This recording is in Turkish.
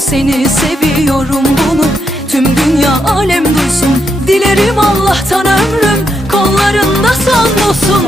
Seni seviyorum bunu Tüm dünya alem duysun. Dilerim Allah'tan ömrüm Kollarında son bulsun